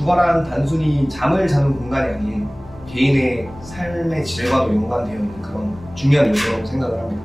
주거란 단순히 잠을 자는 공간이 아닌 개인의 삶의 질과도 연관되어 있는 그런 중요한 요소라고 생각을 합니다.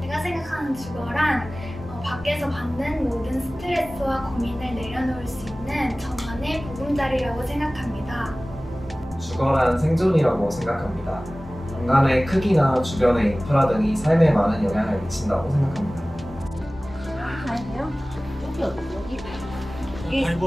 제가 생각하는 주거란 어, 밖에서 받는 모든 스트레스와 고민을 내려놓을 수 있는 저만의 보금자리라고 생각합니다. 주거란 생존이라고 생각합니다. 공간의 크기나 주변의 인프라 등이 삶에 많은 영향을 미친다고 생각합니다.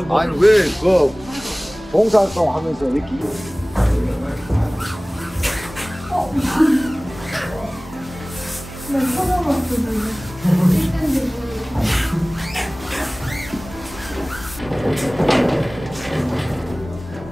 아니 왜그 봉사활동 하면서 이렇게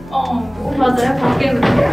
어, 맞아요. 밖에 문제.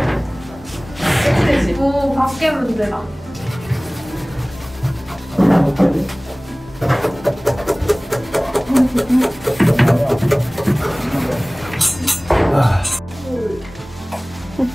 오, 밖에 문제다.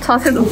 자세 너무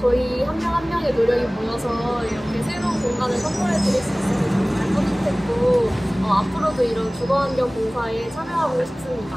저희 한 명 한 명의 노력이 모여서 이렇게 새로운 공간을 선물해 드릴 수 있어서 정말 뿌듯했고 어, 앞으로도 이런 주거환경 봉사에 참여하고 싶습니다.